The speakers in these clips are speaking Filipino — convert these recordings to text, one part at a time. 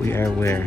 We are where?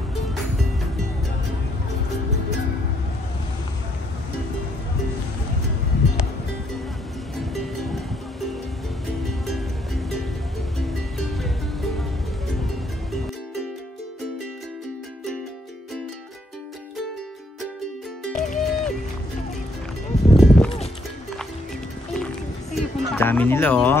Dami nila oh.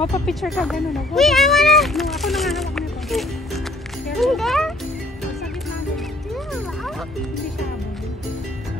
Papa-picture ka gano'n. No? Wait, I wanna. No, ako nangahawak nito. In there? Sa gitna doon. Yeah. Hindi.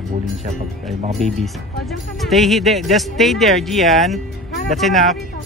Habulin siya pag ay, mga babies. O, dyan ka na. Stay here. Just stay there, Gian. That's enough. dito.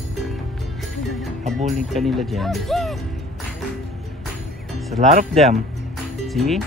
Habulin ka nila dyan. There's a lot of them. See?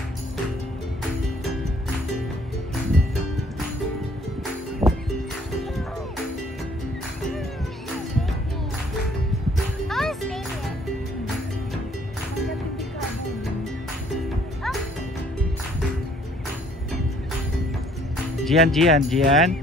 Gian, Gian, Gian.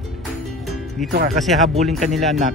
Dito ka kasi habulin ka nila anak.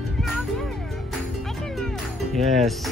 Yes.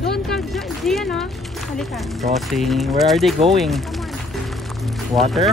Doon ka, Gian, oh. Halika. Crossing. Where are they going? On. Water?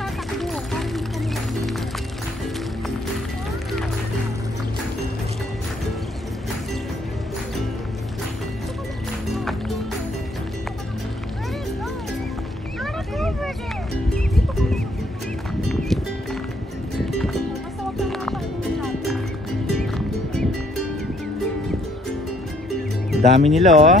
Dami nila oh.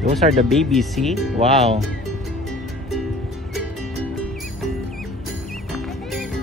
Those are the babies, see? Wow.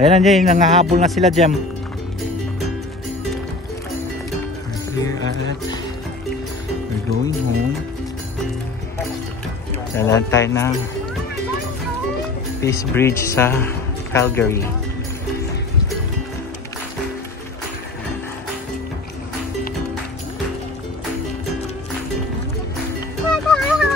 Ayan nandiyan, nangahabol na sila dyan. Here at we're going home. Dalan tayo ng Peace Bridge sa Calgary.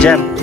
Jam.